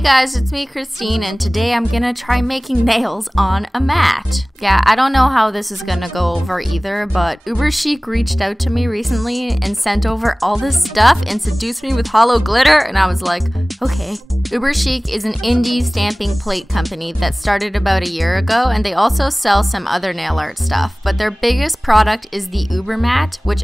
Hey guys, it's me Christine and today I'm gonna try making nails on a mat. Yeah, I don't know how this is gonna go over either, but Uber Chic reached out to me recently and sent over all this stuff and seduced me with holo glitter and I was like, okay. Uber Chic is an indie stamping plate company that started about a year ago and they also sell some other nail art stuff, but their biggest product is the Uber mat, which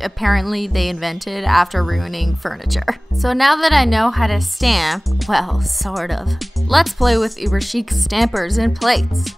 apparently they invented after ruining furniture. So now that I know how to stamp, well, sort of. Let's play with Uber Chic stampers and plates.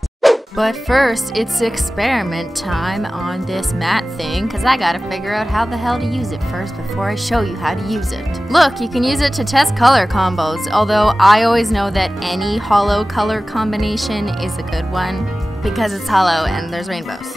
But first, it's experiment time on this mat thing, because I gotta figure out how the hell to use it first before I show you how to use it. Look, you can use it to test color combos, although I always know that any holo color combination is a good one, because it's holo and there's rainbows.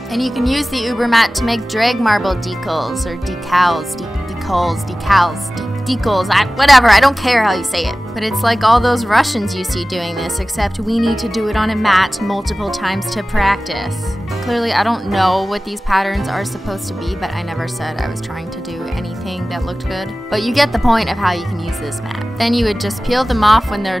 And you can use the Uber mat to make drag marble decals, or decals, de decals, decals, de decals, I, whatever, I don't care how you say it. But it's like all those Russians you see doing this, except we need to do it on a mat multiple times to practice. Clearly, I don't know what these patterns are supposed to be, but I never said I was trying to do anything that looked good. But you get the point of how you can use this mat. Then you would just peel them off when they're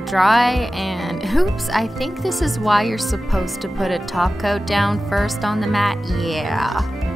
dry, and oops, I think this is why you're supposed to put a top coat down first on the mat. Yeah.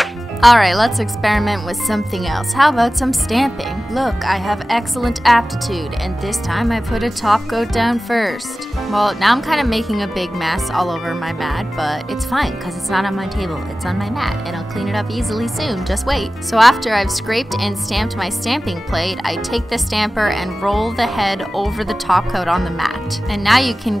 Alright, let's experiment with something else. How about some stamping? Look, I have excellent aptitude, and this time I put a top coat down first. Well, now I'm kind of making a big mess all over my mat, but it's fine because it's not on my table, it's on my mat, and I'll clean it up easily soon, just wait. So after I've scraped and stamped my stamping plate, I take the stamper and roll the head over the top coat on the mat. And now you can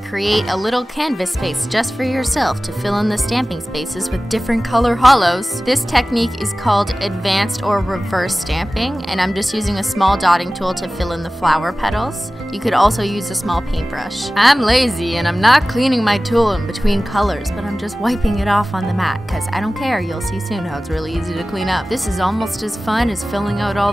create a little canvas space just for yourself to fill in the stamping spaces with different color holos. This technique is called advanced or reverse stamping, and I'm just using a small dotting tool to fill in the flower petals. You could also use a small paintbrush. I'm lazy and I'm not cleaning my tool in between colors, but I'm just wiping it off on the mat, because I don't care, you'll see soon how it's really easy to clean up. This is almost as fun as filling out all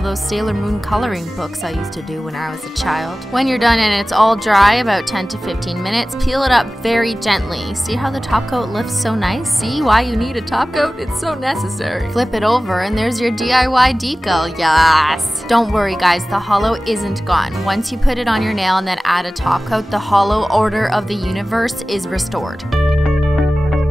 those Sailor Moon coloring books I used to do when I was a child. When you're done and it's all dry, about 10 to 15 minutes, peel it up very gently. See how the top coat lifts so nice? See why you need a top coat? It's so necessary. Flip flip it over and there's your DIY decal, yes! Don't worry guys, the holo isn't gone. Once you put it on your nail and then add a top coat, the holo order of the universe is restored.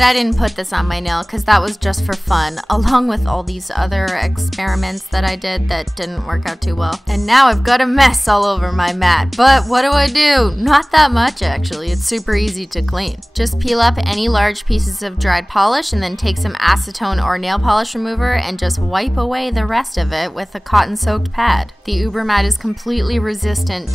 But I didn't put this on my nail because that was just for fun, along with all these other experiments that I did that didn't work out too well. And now I've got a mess all over my mat. But what do I do? Not that much actually, it's super easy to clean. Just peel up any large pieces of dried polish and then take some acetone or nail polish remover and just wipe away the rest of it with a cotton soaked pad. The Uber mat is completely resistant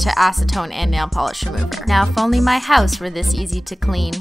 to acetone and nail polish remover. Now if only my house were this easy to clean.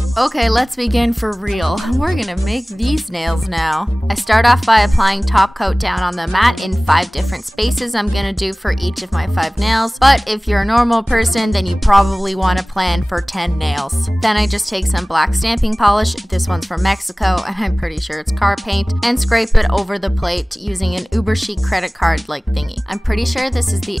Okay, let's begin for real. We're gonna make these nails now. I start off by applying top coat down on the mat in five different spaces I'm gonna do for each of my five nails, but if you're a normal person, then you probably wanna plan for 10 nails. Then I just take some black stamping polish, this one's from Mexico, and I'm pretty sure it's car paint, and scrape it over the plate using an Uber Chic credit card like thingy. I'm pretty sure this is the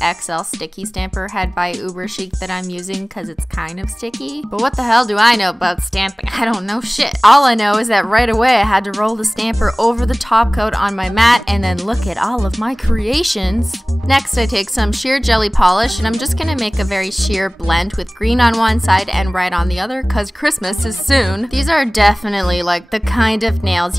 XL sticky stamper head by Uber Chic that I'm using because it's kind of sticky. But what the hell do I know about? I don't know shit. All I know is that right away I had to roll the stamper over the top coat on my mat and then look at all of my creations. Next I take some sheer jelly polish and I'm just gonna make a very sheer blend with green on one side and red on the other cause Christmas is soon. These are definitely like the kind of nails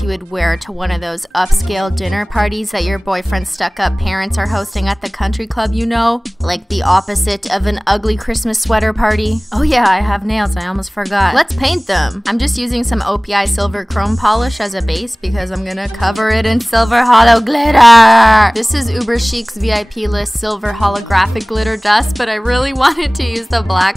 you would wear to one of those upscale dinner parties that your boyfriend's stuck up parents are hosting at the country club you know? Like the opposite of an ugly Christmas sweater party. Oh yeah, I have nails, I almost forgot. Let's paint them. I'm just using some OPI silver chrome polish as a base because I'm gonna cover it in silver holo glitter. This is Uber Chic's VIP list silver holographic glitter dust, but I really wanted to use the black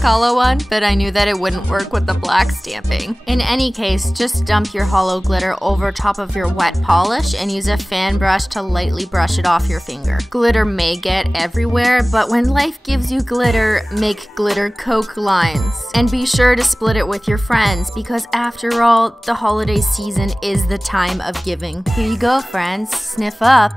holo one, but I knew that it wouldn't work with the black stamping. In any case, just dump your holo glitter over top of your wet polish and use a fan brush to lightly brush it off your finger. Glitter may get everywhere, but when life gives you glitter, make glitter coke lines. And be sure to split it with your friends because because after all, the holiday season is the time of giving. Here you go, friends. Sniff up.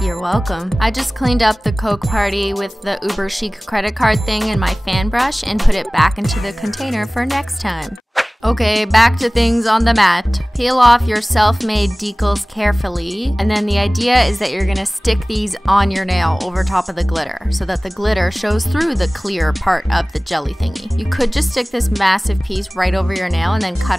You're welcome. I just cleaned up the Coke party with the Uber Chic credit card thing and my fan brush and put it back into the container for next time. Okay, back to things on the mat. Peel off your self-made decals carefully, and then the idea is that you're gonna stick these on your nail over top of the glitter, so that the glitter shows through the clear part of the jelly thingy. You could just stick this massive piece right over your nail and then cut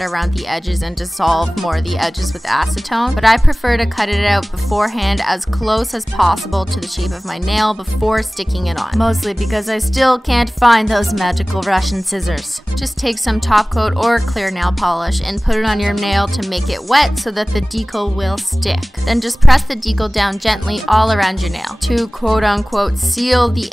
around the edges and dissolve more of the edges with acetone, but I prefer to cut it out beforehand as close as possible to the shape of my nail before sticking it on. Mostly because I still can't find those magical Russian scissors. Just take some top coat or clear nail polish and put it on your nail to make it wet so that the decal will stick. Then just press the decal down gently all around your nail. To quote unquote seal the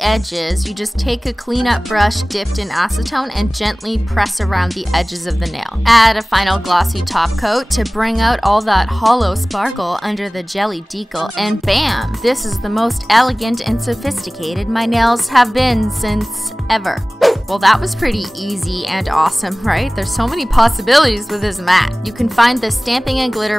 edges, you just take a cleanup brush dipped in acetone and gently press around the edges of the nail. Add a final glossy top coat to bring out all that holo sparkle under the jelly decal and bam! This is the most elegant and sophisticated my nails have been since ever. Well, that was pretty easy and awesome, right? There's so many possibilities with this mat. You can find the stamping and glitter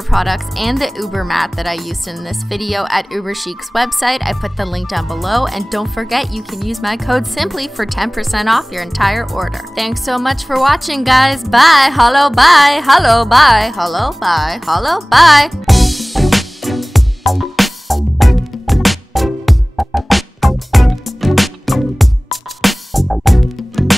products and the Uber mat that I used in this video at Uber Chic's website. I put the link down below, and don't forget you can use my code SIMPLY for 10% off your entire order. Thanks so much for watching, guys. Bye. Hello, bye. Hello, bye. Hello, bye. Hello, bye.